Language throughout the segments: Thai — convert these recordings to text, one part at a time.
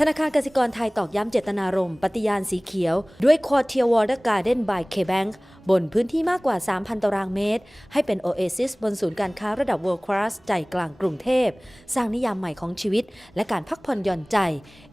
ธนาคารกสิกรไทยตอกย้ำเจตนารมณ์ปฏิญาณสีเขียว ด้วยคอเทียวอเตอร์การ์เด้นบายเคแบงบนพื้นที่มากกว่า 3,000 ตารางเมตร ให้เป็นโอเอซิสบนศูนย์การค้าระดับ World Class ใจกลางกรุงเทพ สร้างนิยามใหม่ของชีวิต และการพักผ่อนหย่อนใจ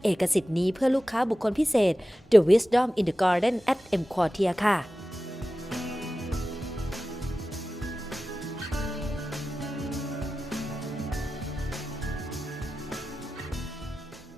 เอกสิทธิ์นี้เพื่อลูกค้าบุคคลพิเศษ The Wisdom in the Garden at M Quartier ค่ะ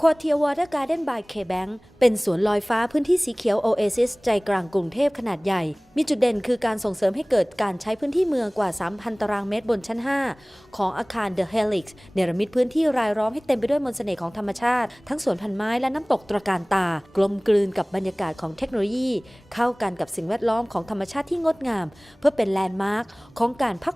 ควอเทียวอเตอร์การ์เด้นบายเคแบงเป็นสวนลอยฟ้าพื้นที่สีเขียวโอเอซิสใจกลางกรุงเทพขนาดใหญ่ มีจุดเด่นคือการส่งเสริมให้เกิดการใช้พื้นที่เมืองกว่า 3,000 ตารางเมตรบนชั้น 5 ของอาคาร The Helix เนรมิตพื้นที่รายล้อมให้เต็มไปด้วยมนต์เสน่ห์ของธรรมชาติ ทั้งสวนพันไม้และน้ำตกตระการตา กลมกลืนกับบรรยากาศของเทคโนโลยี เข้ากันกับสิ่งแวดล้อมของธรรมชาติที่งดงาม เพื่อเป็นแลนด์มาร์คของการพัก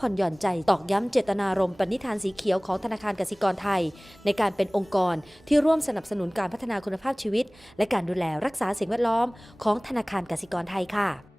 ผ่อนหย่อนใจ ตอกย้ำเจตนารมณ์ปณิธานสีเขียวของธนาคารกสิกรไทย ในการเป็นองค์กรที่ร่วมสนับสนุนการพัฒนาคุณภาพชีวิต และการดูแลรักษาสิ่งแวดล้อมของธนาคารกสิกรไทยค่ะ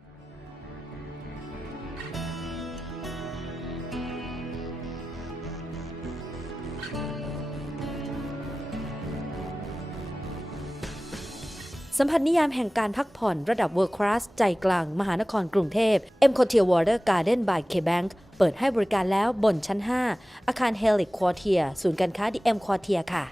สัมผัสนิยามแห่งการพักผ่อนระดับ World Class ใจกลาง มหานครกรุงเทพ M c o t i e r Water Garden by K-Bank เปิดให้บริการแล้วบนชั้น 5 อาคาร Helix Quartier ศูนย์การค้า DM Quartier ค่ะ